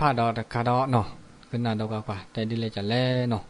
ตาแต่ผ้าดอกตะคาดอเนาะขึ้นหน้าดอกกว่าแต่ดิเลยจะแล่เนาะ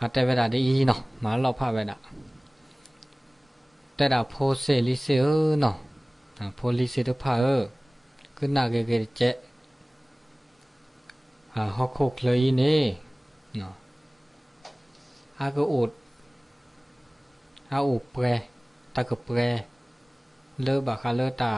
อาแต่เวลาได้อีเนาะมาเราผ้าเวลาแต่ดาโพเซลิเซอเนาะโพลิเซตผ้าเออขึ้นหน้าเกเกเจอ่าฮอกโคกเลยนี่เนาะอาก็อุดอาอุเปรตะกเปรเลอบาคาเลตา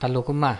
ตาโลกุมา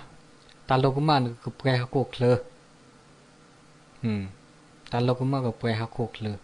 ตาโลกุมากับเปรหโกกเลยอืมตาโลกุมากับเปรหโกกเลย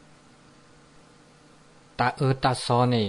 ตาเออตาซอนี่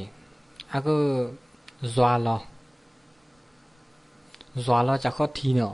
อาก็จวาลอจวาลอจะข้อทีเนาะ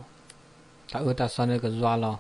ตาเออตาซอนี่ก็จวาลอ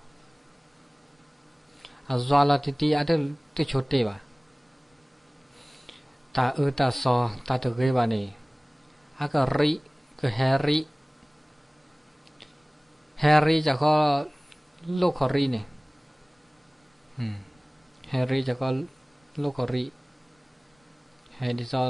อาจวาลอที่ที่อาจจะที่ชดเตบ่าตาเออตาซอตาตะเกยบ่านี่อาก็ริก็แฮริ รี่แฮร์รี่จะก็ลูกคอรีเนี่ยอืมแฮร์รี่จะก็ลูกคอรีแฮร์รี่ซอ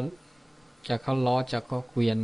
จะเขาล้อจะก็เกวียน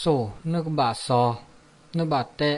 สูนึกบาสอนึกบาเตะ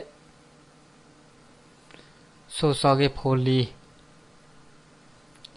สูสอเกโพลี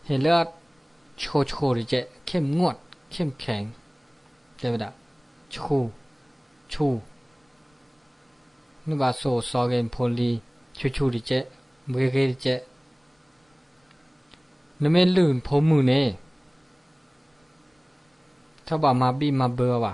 เห็นเลือดโชโชดิเจเข้มงวด เข้มแข็งเจไมได้ชูชูนึกบาโซซอเกนโพลีชูชูดิเจมือเกดิเจนึกไม่ลื่นพมือเน่ถ้าบ่ามาบีมาเบอร์ว่ะ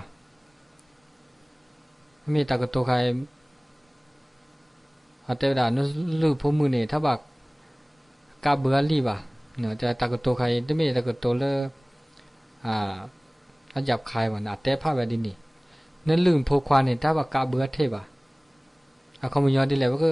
มีตากตัวใครอาเตวดานุลือพมือเนี่ยถ้าบักกาเบือรีบ่ะเนาะจะตากตัวใครที่มีตากตัวเลออ่าอาหยับคายวันอาเตผ้าแบบนี้นั่นลืมโพควานเนี่ยถ้าบักกาเบือเทบ่ะอาคอมยอนดีแล้วก็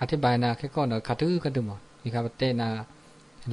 อธิบายนาแค่ก้อนเนาะคาทื้อกันดูหมะนี่ครับเตนา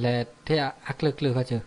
และเทอักเลือกเลือกเขาเจอ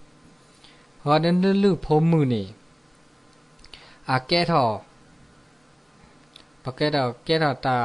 เพราะนั้นลืมพมือนี่อาแก้ทอ พอแกเราแกดราตา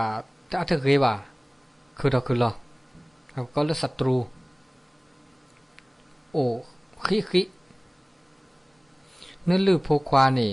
ตาเธอเคว่าคือเราคือเราเราก็เลือศัตรู โอ้ขี้ขี้นึกนลือโพควานี่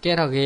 แกเราเก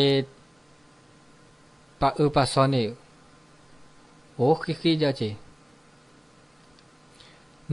ปะเออปะซอนี่โอ้คิคิเจ้าจี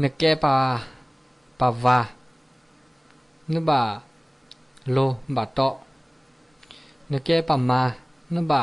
นึกแกปะปะวานึกบ่าโลบ่าโตนึกแกปะมานึกบ่า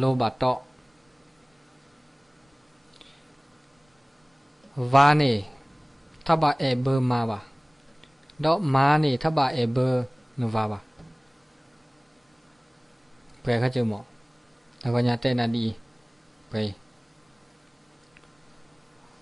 lô bà trọ. Và nè thà bà e bơ mà bà. Đó mà nè thà bà e bơ nó và bà. Về khá chơi mỏ nó vào nhà tên là đi về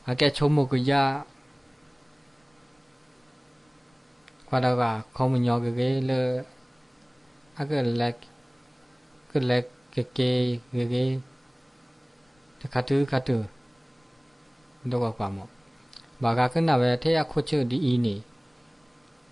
à cái chỗ một cái gia qua đó cả, không nhỏ cái cái lơ à cái lệch cái lệch เกเกเกเกคัตุคัตุดอกกว่าหมอบากาขึ้นน่ะเวเทียโคชื่อดีอีนี่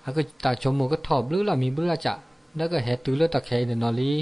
อาก็ตาชมก็ทอบลือละมีเบื่อจะแล้วก็แหตุเลือตะแคเดนนอลี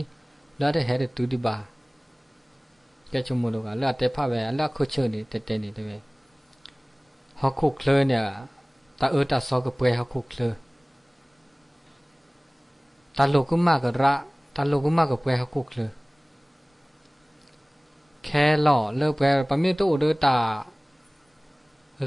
แล้วได้แหตุตุดีบาแกชมดกเลือแต่ผ้าแวแล้วโคชื่อนี่เตเตนี่เตเยฮักคุกเคลเนี่ยตาเออตาซอก็เปรย์ฮักคุกเคลตาโลกุมากกระตาโลกุมากกระเปรย์ฮักคุกเคล ล่อเลิกไปปะมีตัวเดอตา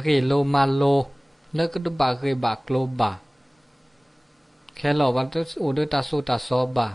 เรโลมาโลเลิกก็ดบาเรบากโลบาแค่หล่อวันตัวอุดอตาโซตาซอบา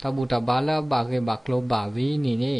ตาบูตาบาแล้วบาเรบากโลบาวีนี่นี่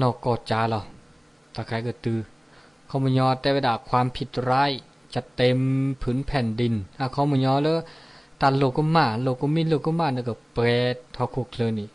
นอกกอจาหรอตาใครก็ตือขมยอแต่เวลาความผิดร้ายจะเต็มผืนแผ่นดินอะขมยอแล้วตันโลกุมาโลกุมิโลกุมาเนี่ยก็เปรตทอคุกเลยนี่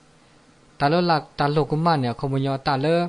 ตาแล้วหลักตันโลกุมาเนี่ยขมยอตาแล้ว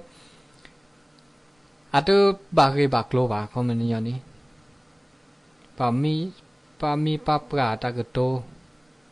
อาตุบากเรบากโลบาขมยอนี่ปามีปามีปาปราตากโต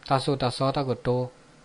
ตาโซตาซอตากโต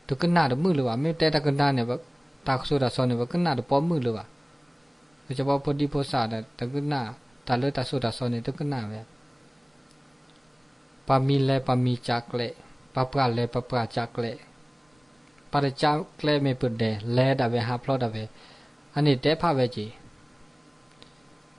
ตุกนาดมือหรือว่าไม่แต่ตากนาเนี่ยว่าตาโซตาซอเนี่ยว่าก็นาดปอมือหรือว่าโดยเฉพาะพอดีโพสาดตะกึหน้าตาเลตาสุตาซอนี่ยตะกึหน้าแบบปามีแลปามีจักเลปะปะเลปะปะจักเลปะจักเล ပါရချောက်ကလဲမေပုတ်တယ်လဲတာပဲဟာဖလော့တာပဲအနိတဲဖပဲကြည်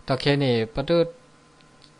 တော့ခဲနေပတု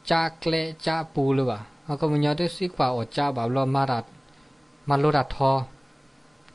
ကြာကလဲကြာပူလို့ပါအကမညာတဲ့စိကွာအကြာပါလို့မာတာမလို့တာထော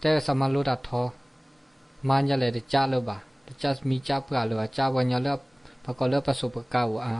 တဲဆမလို့တာထောမာညာလေကြာလို့ပါကြာမီကြာပကလို့ကြာဝညာလို့ပကောလို့ပစုပကဝအာ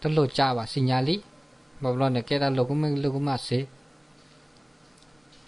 တလို့ကြာပါစညာလီဘဘလို့နေကဲတာလောကမလောကမစေ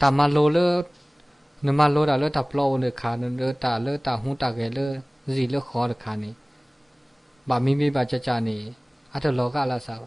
တာမလို့လို့ นมาโลดาเลตาปลอเนคาเนเลตาเลตาหุตาเกเลซีเลขอดคานี่บามีมีบาจจานี่อัตโลกาลาสาว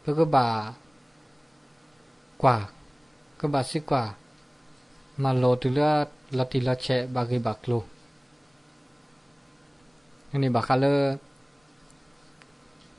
เพื่อก็บากว่าก็บาสิกว่า มาโลตุเลลติลาเชบากิบักโลอันนี้บาคาเล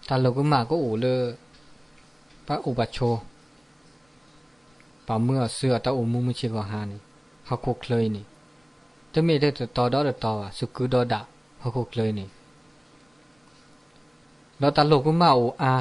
ตาโลก็มาก็อูเลปะอุบัติโช ป่าเมื่อเสือตาอุมุมุชิกหานี่เขาคุกเลยนี่จะไม่ได้ต่อดอต่อสุกุดอดะเขาคุกเลยนี่แล้วตาโลก็มาอูอา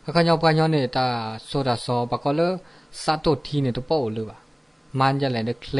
เขาเขาปะญอเนี่ยตาโซดาซอปะก็เลซาโตทีเนี่ยตัวป้อเลยว่ะมันจะแลเดเคล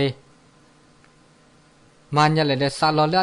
มันจะแลเดซาลอเล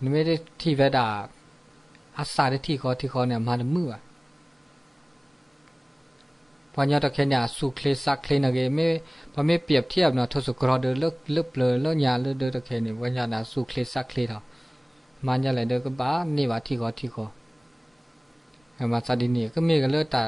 นี่ไม่ได้ที่แวดาอัสซาได้ที่คอที่คอเนี่ยมาดมือพอยอดตะเคียนเนี่สุเคลสักเคลนอะไรไม่พอไม่เปรียบเทียบเนาะทศกรเดินเลิกเลิบเลยเลิกยาเลือดตะเคียนเนี่ยวันยานาสุเคลสักเคลเถามันยาอะไรเดินก็บ้านี่ว่าที่คอที่คอมาซาดินีก็มีกันเลิกแต่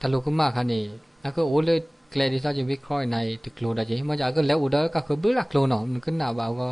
ตะลุกุมากค่ะนี่แล้วก็โอ้เลยเกลดิซาจะวิเคราะห์ในตึกโลดาจิมาจากก็แล้วอุดรก็คือบื้อลักโลเนาะมันขึ้นหน้าบ่าวก็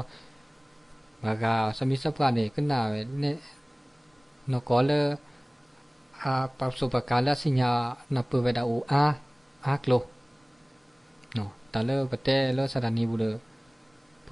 มากがสมิสปานี่ก็น่าเนี่นกอเลอาปัสบการละสิญานับเวดาอูอาอาโลเนาตาเลประเทศเลสถานีบุเรไป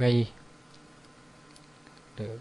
เดอ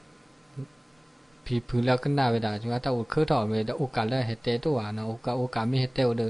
ผีพื้นแล้วก็น่าเวดาจังว่าถ้าอุเคยถอดเวดาโอกาสแล้เฮเตตัวนะโอกาโอกาไม่เฮเตอเดอ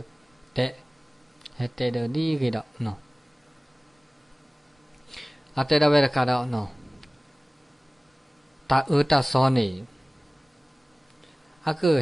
เตเฮเตเดดีกี่ดอกเนาอาเตดาเวดาคาดอกนอ ตาเออตาซอนี่อะก็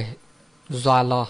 ဇွာလော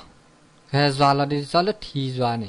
ဟဲဇွာလောဒီဇောလထီဇွာနေ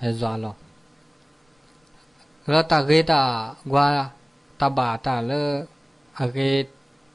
ဟဲဇွာလောရတာဂေတာဂွာတဘာတာလေအဂေ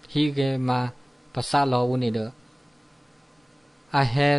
ဟီဂေမာပစလောဝနေဒအဟဲ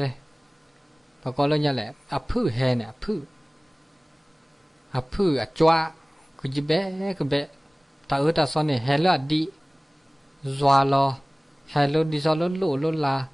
ပကောလညက်လေအဖုဟဲနေအဖုအဖုအကြွားကကြပဲကပဲတာအတာစောနေဟဲလာဒီ doa lo hai lô đi do lốt lụ lốt là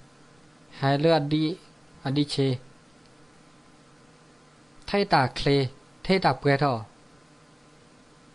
hai lô đi à đi chê thay tả kle thay tả quê thọ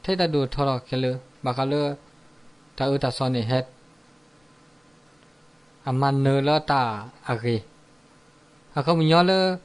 thay tả đùa thọ cái lơ bà cá lơ ta ư ta son này hết à mà nơ lơ tả à gì à không nhớ lơ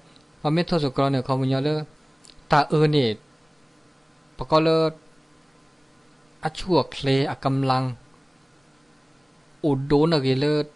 mà biết thôi rồi con này không nhớ lơ ta ư nè bà cá lơ à chua kle à cầm lăng 오도나게르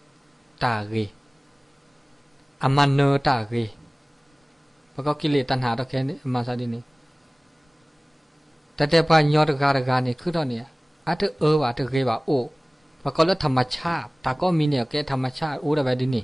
따게 아만너 따게 baka kile tanha to khe ni ma sa di ni. Tate pa nyo to ga ga ni khu to ni a to o ba to ge ba o. Ba ko lo thama cha ta ko mi ni ke thama cha o da ba đi nè.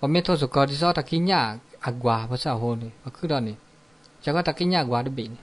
ba me tho so ko di so ta ki nya a gwa ba sa ho ni ba khu to nè, cha ko ta ki nya gwa de bi ni.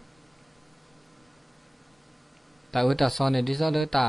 Ta o ta so ni di so lo ta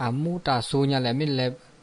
ว่าโอปะก็แล้วธรรมชาติตาก็มีเนี่ยแกธรรมชาติโอ้ได้ไปดินี่ปะเมโทสุกอดิซอตะกิญาอากวาภาษาโหนี่คือตอนนี้จะก็ตะกิญาอกวาดบินี่ตา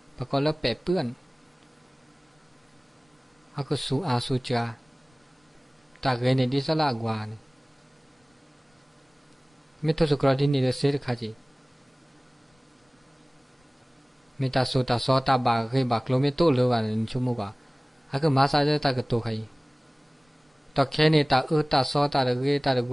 อุตาซอนเนี่ยดิซอเลต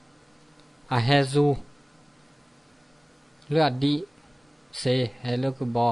าอามูตาสูญาแหลมิเลป เลือดดีเซเฮลโลกบอ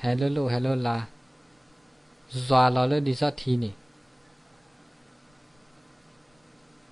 เฮลโลโลเฮลโลลาจวาเราเลือดดีสักทีนี่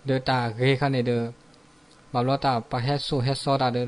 เดือตาเกยขันเดือบาลตาปะเฮสูเฮสโซดาเดือ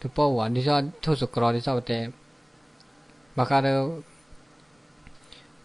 ทุปวันดิฉันทุสกรอดิฉันแต่บากาเดือ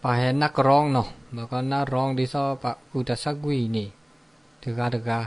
ปะเฮนักร้องเนาะบากานักร้องดิฉันปะกูจะสักวี่นี่ถือกาถือกา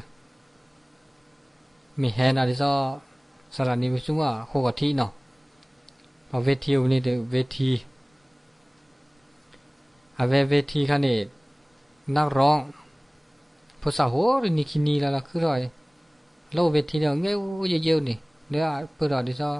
ဂေခနေဒေဘာလောတာပဟက်ဆူဟက်ဆောတာဒေတပေါ်ဝါဒီစထုစကရောဒီစတဲ့ဘာကာဒေပဟက်နကရောင်းနော် မကနာရောင်းဒီစောပဥတစကွီနေတကားတကားမိဟဲနာဒီစောစရနီဝစုမဟောကတီနော်ဘဝတီဦးနေတဲ့ဝတီအဝဲဝတီခနဲ့နာရောင်းဖစဟောနီခီနီလာလာခရောလောဝတီတော့ငဲဦးရရုံနေလေပရဒီစော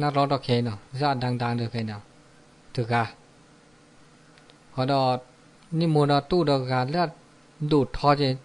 နာရောတော့ခဲနော်ဇာဒန်ဒန်တော့ခဲနော်တကားဟောတော့နိမောတော့တူတော့ကလက်ဒုထောခြင်း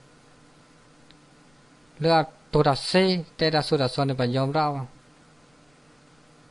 เลือดตัวดัสเซแต่ดัสสุดัสซอนในปัญยอมเรา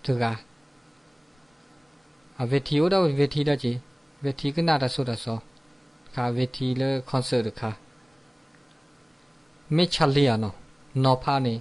ถือกาเวทีโอดาเวทีดาจีเวทีก็น่าดัสสุดัสซอคาเวทีเลคอนเสิร์ตค่ะไม่ชัลเลียเนาะนอพานี่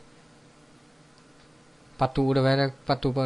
ประตูเดไว้ประตูป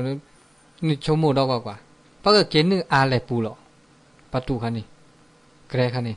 นี่ชมโมดอกกว่าปะก็เกณฑ์นึงอาแลปูหรอประตูคันนี่แกรคันนี่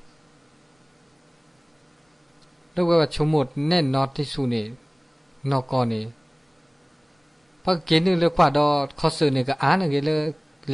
တော့ကချုံမတ်နဲ့နော်တိစုနေနော်ကောနေပကကင်းနလေကွာတော့ခောဆနေကအာနကေလေ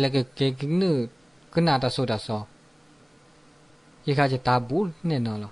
လေကကေကင်းနကနာတာဆိုတာဆောရေခါချတာဘူးနဲ့နော်လော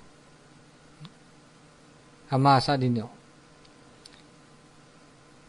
အမစဒီနော်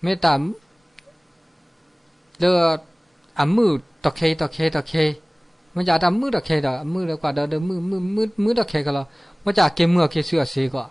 မေတ္တာလေအမှုတခဲတခဲတခဲ มันจะทำมือตะเคเดมืดตะกว่าเดิมมือมืดมืดมือตะเคกันละมันจะเกมือเกเสือเสกว่า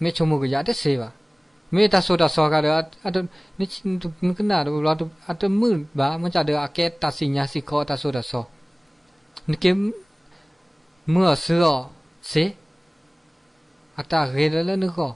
ไม่ชมูกยาได้เสีวะไม่ตาโซดาสอกันเด้ออัตนี่นี่ขึ้นหน้าเราอัตมืดบ้ามันจะเดออาเกตตาสินยาสิคอตาโซดาสอนี่เกเมื่อเสือเสอัตาเรลแล้วนึกก็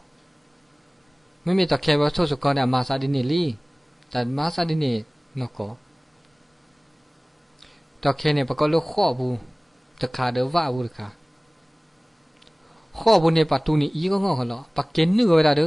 ไม่มีตะเคว่าโซสกอเนี่ยมาซาดินีลีแต่มาซาดินีนก็ တခဲနေပကလခောဘူးတခါတော့ဝဘူးတခါခေါ်ဘူးနေပါတူနီဤကောငေါခလောပကင်းနုဝဲတာဒ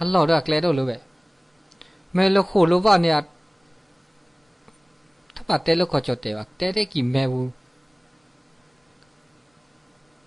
အလောတော့ကလဲတော့လို့ပဲမဲလခိုလိုပါနေအထပ်တဲလခေါ်ချတ်တယ်ပါတဲတဲ့ကီမဲဘူး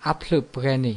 အပလပရနေ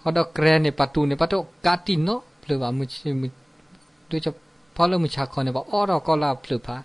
ဟောတော့ကရနေပါတူနေပါတော့ကာတီနော်ပလပါမချီမတို့ချဖော်လို့မချခေါ်နေပါအော်တော့ကောလာပလပါ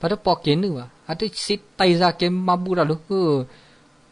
pada pokin nu atu sit taiza ke mabura lu hu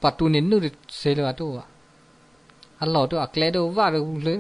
patu ni nu se วะ atu Allah to akle do wa lu le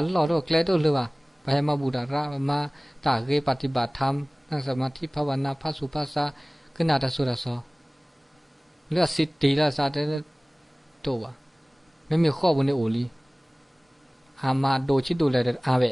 Allah to akle do le wa พระมาบูดารามาตาเกปฏิบัติธรรมนั่งสมาธิภาวนาพระสุภาษาขึ้นนาตสุระสอเลือดสิติละซาเตตวะไม่มีข้อบนในโอลีอามาโดชิดูเลอาเว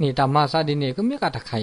นี่ตามมาซาดินเนก็ไม่กาตะไคร่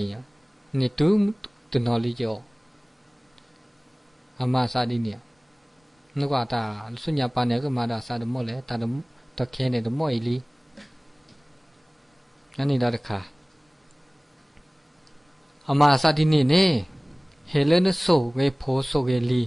နေတုတနော်လေးကျော်အမစာဒီနီနကွာတာဆုညာပါနေကမာတာစာဒမောလေတာဒတခဲနေဒမောအီလီနနီဒါတခါအမစာဒီနီနေဟေလနဆိုဝေဖိုးဆိုဂေလီ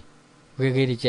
ဝေဂေဒီကျ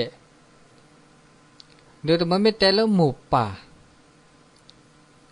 ဒေတမမေတဲလမူပါ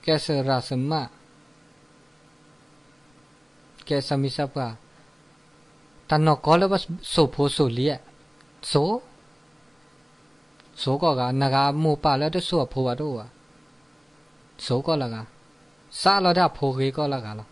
ကဲဆရာစမတ် แกสมิสับกาตันนกก็ลว่าสุโพสุเลียโซโซก็กะนกามูปาแล้วได้สวดโพวาดูวสู้ก็ละกะซาเราได้โพเกก็ละกะละ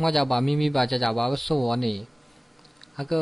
งอจะบามีมีบาจะจะบาว่าสวันนี้แล้วก็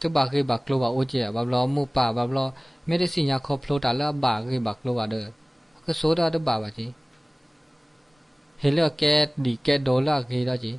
จะวบาคือบากลัวโอเจบาบลอมูป่าบาบลอไม่ได้สิญญาครบโลตาแล้วบาคือบากลัวเด้อก็โซดาตัวบาบาจี he le ke di ke do la ke da ji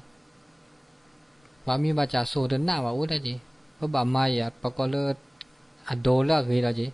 ba mi ba cha so de na ba u da ji ba ba ma ya pa ko le a do la ke da ji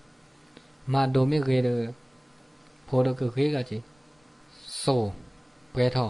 ma do mi ke de pho de ke ke ga ji so pe tho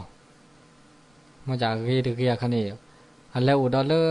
ma ja ke de ke kha ne a le u da le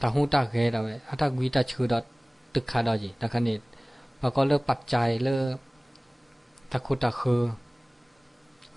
ta hu ta ke da we a ta gui ta chu da tuk kha da ji ta kha ne แล้วก็เลิกปัจจัยเลิกตะคุตะคือ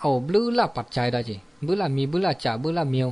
เอาบลูอละปัจจัยได้จีบื้อละมีบื้อละจ่าบื้อละเมียว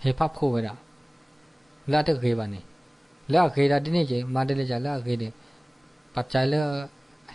เฮพับโคไปละละเด็กเคยบ้านนี่ละเคยได้ที่นี่จีมาได้เลยจ่าละเคยเนี่ปัจจัยละ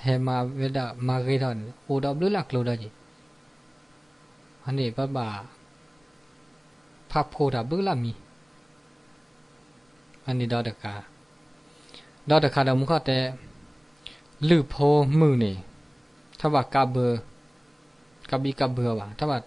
เฮมาเวดามาเคยได้โอดับบื้อละกลัวได้จีอันนี้ป้าบ่าพับโคดับบื้อละมีอันนี้ดอดกาดอดกาเดามุขแต่ลืบโพมือนี่ถ้าว่ากาเบอร์ กบีกับเบือว่ะถ้าบัด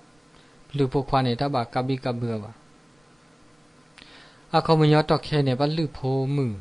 หรือพวกควานเนี่ยถ้าบัดกบีกับเบือว่ะอาเขามยอตอแคเนี่ยว่าลือโพมือ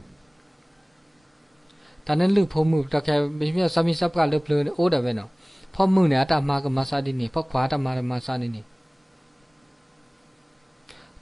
ตอนนั้นลือโพมือตอแคไม่ใช่สามีสับการเลือเพลินโอ้เดเวเนาะพ่อมือเนี่ยตามมากับมาซาดินี่พ่อขวาตามากับมาซาดินี่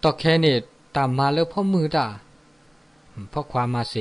ตอแคเนี่ยตามมาแล้วพ่อมือตาพ่อขวามาเส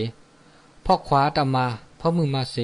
พ่อขวาตามมาพ่อมือมาเส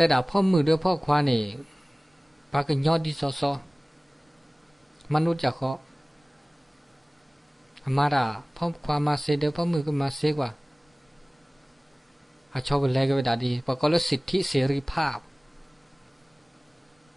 แต่ดาพ่อมือด้วยพ่อควานี่ปากันยอดดีซอซอมนุษย์จะเขาอมาดาพ่อความมาเซเดพ่อมือก็มาเซกว่าอาชอบอะไรก็ไปดาดีปกติสิทธิเสรีภาพ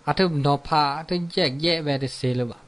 อาถ้านอพาถ้าแยกแยะไปได้เซหรือเปล่า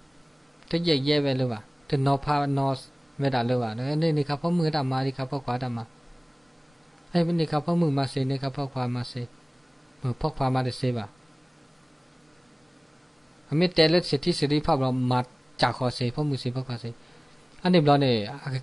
ถ้าแยกแยะไปหรือเปล่าถ้านอพานอเวดาหรือเปล่านี่นี่ครับพ่อมือดามาดีครับพ่อขวาดามาไอ้เป็นนี่ครับพ่อมือมาเซนี่ครับพ่อความาเซ มาเซဖောက်ခွာမတဲ့ဆေးပါအမေတဲလက်စစ်တီစရီဖောက်တော့မကြာခေါ်ဆေးဖောက်မှုဆေးဖောက်ခွာဆေးအနေဘလောနေ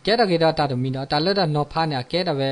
ကဲတကေတာတာတမီနော်တာလက်တာနော်ဖာနေကဲတပဲ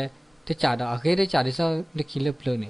တကြတော့အခေတကြဒီစောလခိလပလို့နေ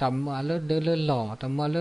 တမလလလလောတမလ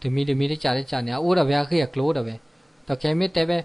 တမီတမီတကြတဲ့ကြနေအိုးတော့ဗျာခေကကလိုးတော့ပဲတော့ကဲမေတဲပဲ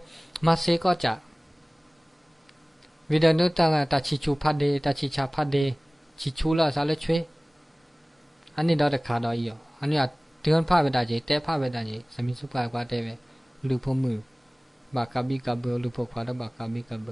မဆေးကောကြဝိဒနုတတာချီချူဖတ်တယ်တချီချာဖတ်တယ်ချီချူလာစားလဲချွေး အနေတော့တခါတော့ဤရောအနေကဒီကန်ဖပဲတာကြီးတဲဖပဲတာကြီးဇမီစုပါကွာတဲပဲလူဖို့မှုဘာကဘီကဘလူဖို့ခွာတော့ဘာကဘီကဘ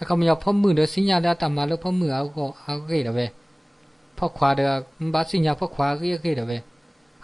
အကမရဖို့မှုတဲ့စညာလာတမလို့ဖို့မှုအောက်ကိုအောက်ခဲ့တယ်ပဲဖောက်ခွာတဲ့ဘာစညာဖောက်ခွာခဲ့ခဲ့တယ်ပဲ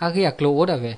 အားခဲ့ကလို့တော့ပဲ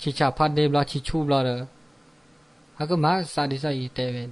ချီချဖတ်နေဘလားချီချူဘလားတော့အကမစာဒီစာရေးတဲပဲ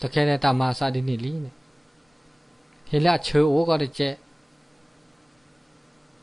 တကယ်တမ်းတမစာဒီနေလီနဲ့ เฮล่าเชอโอ้ก็ได้เจ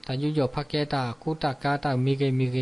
แต่ยุอยพักแกตาคูตากาตามีเกมีเก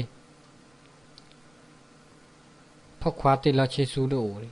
พ่อควาติลาเชซูโดเลย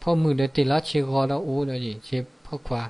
พ่อมือเดติลาเชกอลาโอ้เลยเชพ่อควา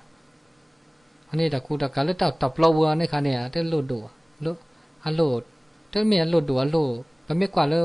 อันนี้ตะคูตากาเล้วตับตับเราวัวในคันเนี่ยเต้นโลดดัวโลฮัลโหลดเต้นเมียโลดดัวโลแล้ไม่กว่าแล้ว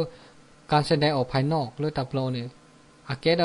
การแสดงออกภายนอกแล้วตับเราเนี่ยอาเกด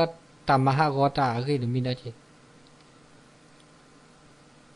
ตามมาฮากอตาอะไรหรือมีอะไริง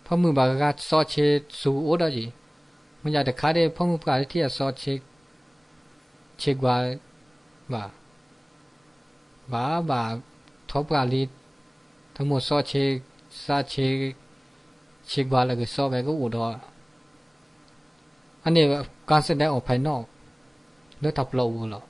พ่อมือบากาซอเชสูโอดาจีมันอยากจะขาได้พ่อมือบากาที่จะซอเชเชกว่าบ่าบ่าบ่าทบกาลีทั้งหมดซอเชซาเชเชกว่าแล้วก็ซอไปก็อุดออันนี้การแสดงออกภายนอกเลือกทับเราเหรอ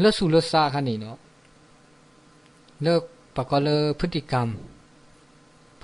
เลือกสูเลือกซาคันนี้เนาะเลือกประกอบเลือกพฤติกรรม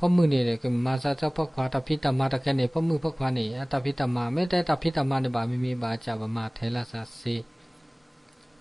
พ่อมือนี่เลยคือมาซาเจ้าพ่อขวาตาพิตามาตะแกนี่พ่อมือพ่อขวานี่ตาพิตามาไม่ได้ตาพิตามาในบาไม่มีบาจาบมาเทลาซาซี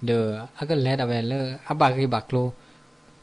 เดอร์อะก็แลดเวเลออะบากิบากโล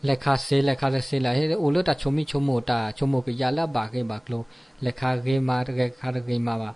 เลคาเซเลคาเซลาเฮอุลตาชมิชโมตาชโมกิยาละบากิบากโลเลคาเกมาเลคาเกมาบา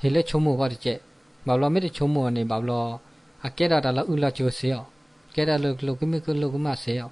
เฮเลชโมบาเจบาลอไม่ได้ชมโมนี่บาลออะเกดาดาลาอุลาโจเซียวเกดาลโลกโลกไมิกโลกมาเซียว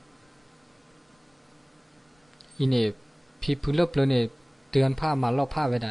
อินเน พี่พื้นเลิบเลเนี่ยเตือนผ้ามาลอกผ้าไว้ได้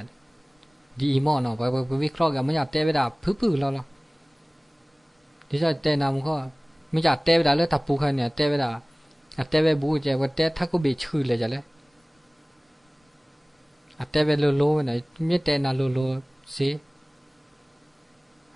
ดีมอเนาะไปไปวิเคราะห์กันไม่อยากเตะไปด่าพื้นๆเราเราที่จะเตะนำก็ไม่อยากเตะไปด่าเลยตับปูใครเนี่ยเตะไปด่าอัเตะไปบูเจว่าเตะถ้ากูบีชื่อเลยจ้ะเลยเตะไปโลโลไเนี่ยไม่เตะนาโลโลสิ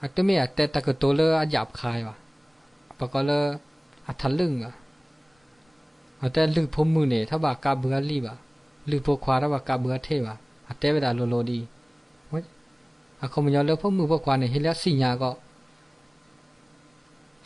อัตเตะไม่อัตเตะตะกุดโตเลยอัหยาบคายว่ะประกอบเลออัทะลึ่งอะอัตเตะลึกพมมือเนี่ยถ้าบากกาเบือรีบอะ အတဲဝဒလိုလိုဒီဝဲအခုမညလောဖို့မှုဖို့ခွာနေဟိလစိညာก็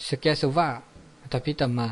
สแกสวะตะพิตมา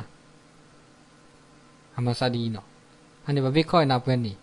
อามาซาดีเนาะอันนี้บ่วิเคราะห์นับเว้นนี่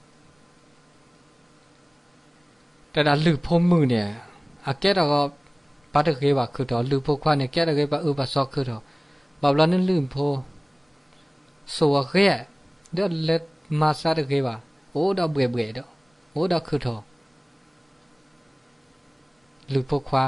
แต่ดาลือพมมือเนี่ยอาแกดก็ปัดเกว่าคือดอลือพควาเนี่ยแกดเกว่าอุปสอกคือดอบ่บลนั้นลืมโพโซวะเกเดเลมาซาดเกว่า โอ้ดอกเบื่อเบื่อดอกโอ้ดอกคือทอหรือพวกควา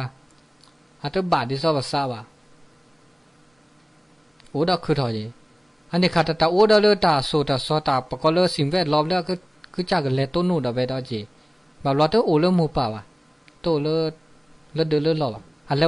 อาจจะบาดที่ซอบซาบะโอ้ดอกคือทอจีอันนี้ขาดตาโอ้ดอกเลตาโซตาซอตาปกเลสิ่งแวดล้อมแล้วก็คือจากกันแลต้นนู่นดอกไปดอกจีแบบเราต้องโอ้เลมูป่าวะโตเลเลเดเลหลออันแ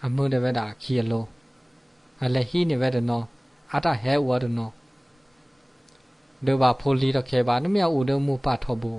ล้วเลตาตับเราตะกะคือเลตะกะคือเนี่ยอเมอเนี่ยเวดาအမှုတဲ့ဝဒခီလောအလဟီနေဝဒနောအတာဟဲဝဒနော เดบาโพลีตะเคบานไม่เอาอุดมูปาทอบู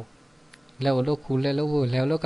แล้วโลคูแล้วแล้วแ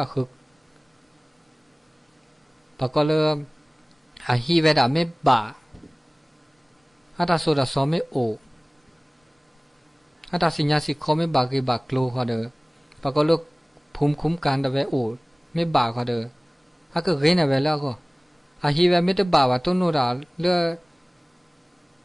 အဟိဝမေတ္တပါဝတုနုရာလေ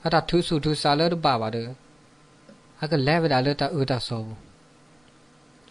အတာသူစုသူစာလေပါပါလေအကလဲဝဒါလေတာဥတာဆော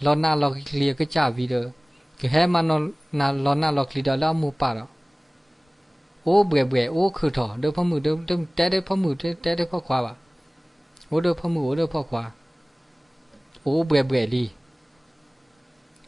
လောနာလောကလီကကြပြီးတော့ကဟဲမနောနာလောနာလောကလီတလာမူပါတော့အိုးဘွယ်ဘွယ်အိုးခုထော်ဒုဖမှုဒုတဲတဲ့ဖမှုတဲတဲ့ဖောက်ခွာပါဟိုဒုဖမှုဟိုဒုဖောက်ခွာအိုးဘွယ်ဘွယ်လီ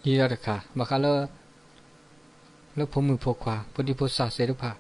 ဒီရတခါမခါလော แล้วผมมือพกขวาพุทธิพุทธาเสรุภา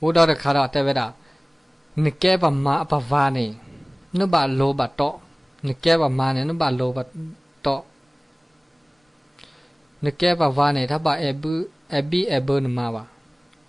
อุดรคาราแต่เวลานึกแก้บมาปะวานี่นบาโลบาโตนึกแก้บมาเนี่ยนบาโลบาโตนึกแก้ปวานี่ถ้าบาเอบือเอบีเอเบอร์นมาวะ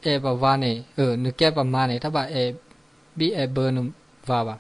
เอปวานี่เออนึกแก้ปมาเนี่ยถ้าบาเอบีเอเบอร์นวาวะ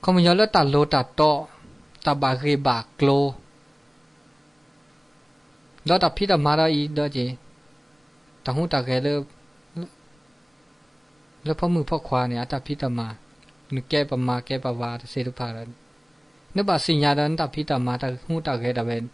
เขมยอแล้วตัดโลตัดโตตาบบาเกบากโล แล้ตับพี่ตมาราอีเด้อเจต่หูตาแกเลิกแล้วพ่อมือพ่อควาเนี่ยตับพี่ตมานึกแก้ปมาแก้ปวาเสดุภารันนบาสิญญาดันตับพี่ตมาตาหูตาแกตะเวน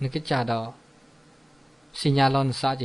นึกจ่าดอสิญญาลอนซาเจ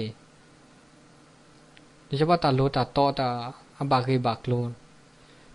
ดิฉบับตาโลตาตอตาอบาเกบากโล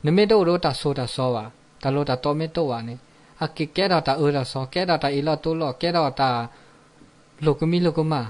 นเมโดโรตาโซตาซอวาตาโลตาตอเมโตวาเนี่ยอากิแก้ดาตาเออตาซอแก้ดาตาอีลอตุลอแก้ดาตา lokmi lokoma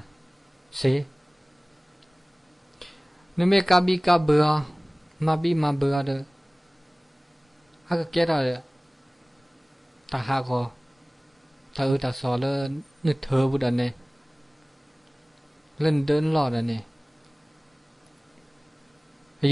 se nume kabi kabra mabi mabra de aga kera de ta ha ko ta u ta so le nu thơ bu da ne lên đơn lọ da ne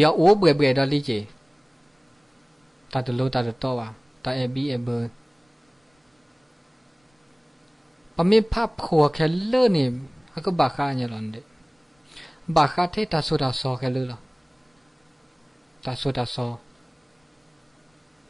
ya o bre bre da li je ta de lo ta de to wa ta e bi e bre ปมีภาพขัวแค่เลื่อนี่ฮักบาคาเนี่ยหลอนเดบาคาเทตาสุดาซอแค่เลือตาสุดาซอ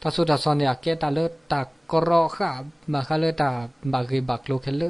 ตาสุดาซอนเนี่ยเกตาเลือตากรอค่ะมาคาเลือตาบากีบักโลเคเล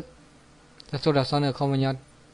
ตาสุดาซอนเนี่ยเขามันย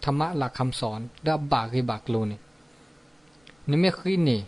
ธรรมะหลักคำสอนดับบากีบักโลนี่นี่ไม่คิดนี่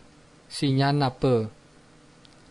สิญาณเปอร์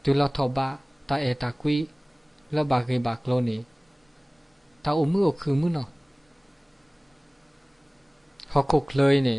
ตุลทบะตาเอตากุยแล้วบากีบักโลนี่ ตาอุมือคือมือเนาะฮอกคุกเลยเนี่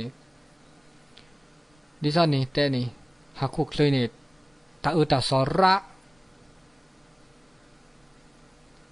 ดิฉันนี่แต่นี่ฮักคุกเลยเนี่ตาอุตาสอระ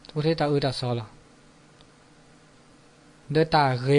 ทุเรตาอุตาซอละเดตาเร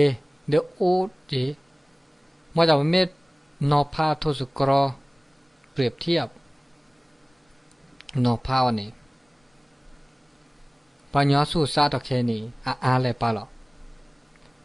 เดโอจีมาจากเม็ดนอพาทสุกรอเปรียบเทียบนอพาวนนี้ ปัญญาสูสาตกเคนี่อาอาเลยปะหอ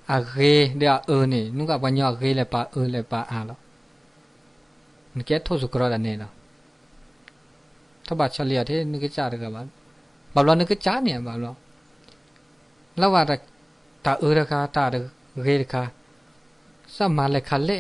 อาเกเดียเออนี่นุกับปัญญาเกเลยปะเออเลยปะอาหรอนึกแค่ทุสุกรอดันเนี่ยนรอถ้าบาดเฉลี่ยที่นึกจ่าเด็กบบ้านบาลอนึกจ่าเนี่ยบาลอแล้วว่าแต่ตาเออเด็กตาเด็กเกเด็กสมาเลคันเล่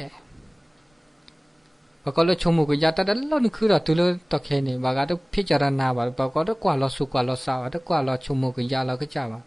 ဘကလချုံမကရတာတလောနခုရတူလတခဲနေဘာကတော့ဖိကြရနာပါဘကတော့ကွာလောစုကွာလောစာတော့ကွာလောချုံမကရလောကကြပါ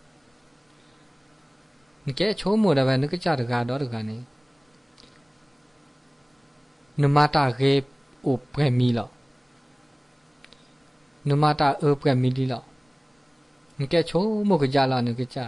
နကဲချုံမတယ်ပဲနကကြတကတော့တကနေနမတာရေဥပရမီလောနမတာဥပရမီဒီလောငကဲချုံမကကြလာနကကြ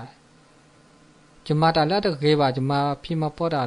ကျမတာလက်တကေပါကျမဖိမပေါ်တာ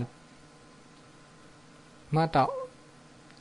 မတာ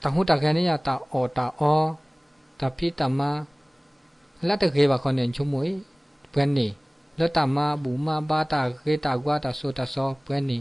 ตหูตะแคนิยตาโอตาออตาพี่ตามาแล้ะตะเคบาคนเนนชมวยเพื่อนนี่แล้วตามาบูมาบาตาเคตากว่าตาโซตาซอเพื่อนนี่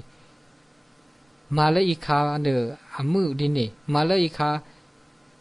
มาเลยอีคาเดออามือดินนี่มาเลยอีคา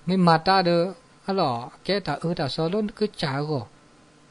ไม่มาตาเดออะหล่อแกตาเออตาซอล้นก็จ๋าก็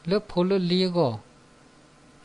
เลิกพลเลิกเลียก็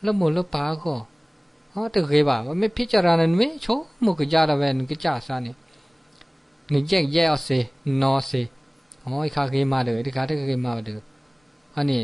เลิกหมดเลิกปาก็อ๋อตะเคบาไม่พิจารณาไม่โชมุกยาระเวนก็จ่าซานี่ ဖိချရာနမေချိုမကကြရပဲကကြစားနေငကြက်ရဲအစေနော်စေဟောခါခေးမာတယ်ဒီခါတခေးမာတယ်ဟာနေ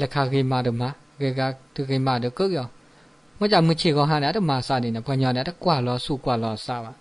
လက်ခါခေးမာတယ်မှာကေကတခေးမာတယ်ကုတ်ရောမကြမချေကောဟာနေတမစားနေနဖွညာနေတကွာလောစုကွာလောစားပါ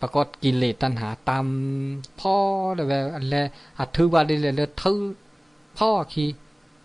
ปรากฏกิเลสตัณหาตามพ่อเลยแบบอะไรอัดถือว่าได้เลยเลยถือพ่อคี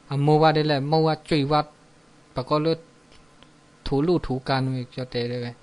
อ่ะโมว่าได้เลยโมว่าจุยว่าปรากฏเลยถูลู่ถูการไปจะเตะเลย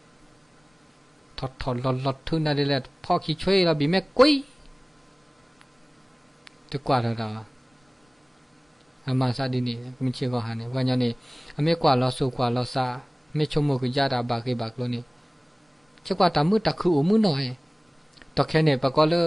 ถอดถอดหลอดหลอดทุนอะไรเลยพ่อขี้ช่วยเราบีแม่กุ้ยจะกว่าเราเราอามาซาดีนี่มันเชื่อก็หันเนี่ยวันนี้อเมกว่าเราสู้กว่าเราซาไม่ชมมือกับญาติบากีบากโลนี่จะกว่าตามือตะคืออุ้มือหน่อยต่อแค่เนี่ยปะก็เลย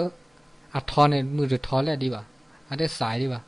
อัดทอเนี่ยมือหรือทอแล้วดีป่ะอันได้สายดีป่ะ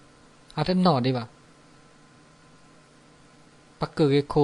อันได้หนอดีป่ะปักเกอร์โค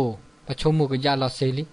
ปะชมมือกับญาเราเซลิ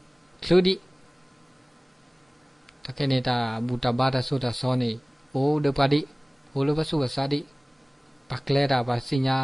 คลือดี တခဲနေတာဘူတဘာဒဆိုတာစောနေအိုဒပဒီဟိုလဘဆုဝစာဒီပကလဲတာပါစညာ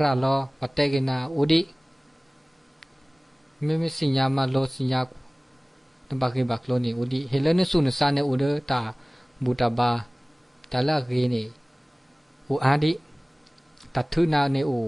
ရလောပတေကနာဥဒီမေမေစညာမလောစညာတဘကေဘကလောနေဥဒီဟေလနဆုနစာနေဥဒတာဘူတဘာတလကေနေဥအာဒီတထုနာနေဥ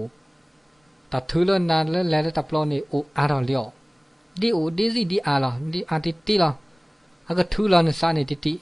တထုလနာလဲလဲတပလောနေဥအာရောလျောဒီဥဒီစီဒီအာလောဒီအာတီတီလော อากทุลอนสาเนติติ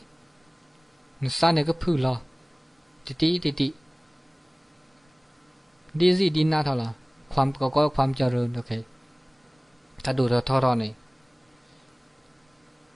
นสาเนก็พูลอติติติติดีสิดีน่าเท่าละความก็ก็ความเจริญโอเคถ้าดูเราทอรอนี่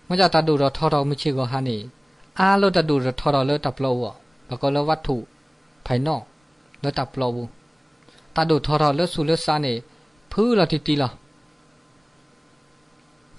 มื่อจะตัดดูเราทอเราไม่เชื่อก็ฮันนี่อาเราตัดดูเราทอเราเลิกตับเราอะแล้ก็เลิวัตถุภายนอกเลิกตับเราตัดดูทอเราเลิกสูเลิกซานี่พื้นเราติติละ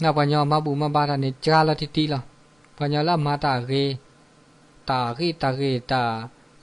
နာပညာမဘူမဘာရနေကြာလာတီတီလာပညာလာမာတာကေတာကေတာကေတာ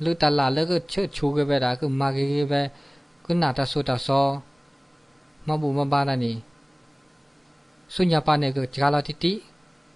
လူတလာလကချေချူကေပဲတာကမာကေကေပဲကုနာတဆုတဆောမဘူမဘာရနေสุญญาปาเนี่ยก็จาลาติติ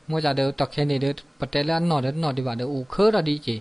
มัวจะเดตอกแค่นี่เดปะเตละนอเดนอดิบาเดอูเคอระดีจี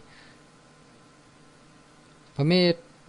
พะเม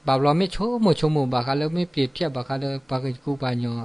บาบลอเมโชโมโชโมบาคาเลเมเปรียบเทียบบาคาเลปากกูปาญอဘာ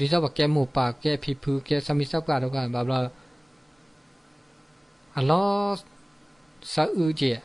ဒီစားပါကဲမို့ပါကဲဖီဖူကဲစမီစပ်ကတော့ကဘာဘလာအလောစာဦးကြီး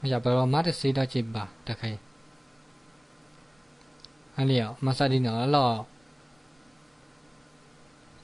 မရပါတော့မတ်စေးတော့ချစ်ပါတခိုင်အလျောမဆာဒီနော်လော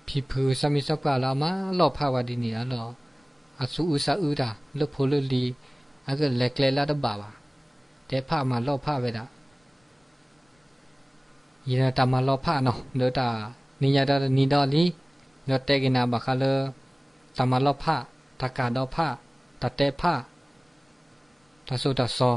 ဖီဖူစမီစပ်ကလာမလောဖာဝဒီနီအလောအဆူဦးစာဦးတာလဖိုလလီအကလက်ကလေလာတော့ပါပါတဲ့ဖာမလောဖာပဲတာ ยีนตามาลอพะเนาะเดตานิยาดานีดอลีเดเตกินาบัคาเลตามาลอพะตากาดอพะตาเตพะตาสุตาซอ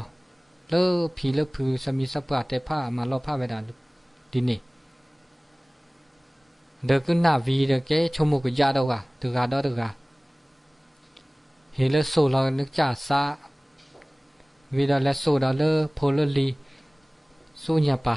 เลพีเลพือสมีสัพปะเตพะมาลอพะเวดาดินี่เดกุนาวีเดเกชมุกยาดอกะตุกาดอตุกาเฮเลโซลอนึกจาซาวีดาเลโซดาเลโพลลีสุญญาปา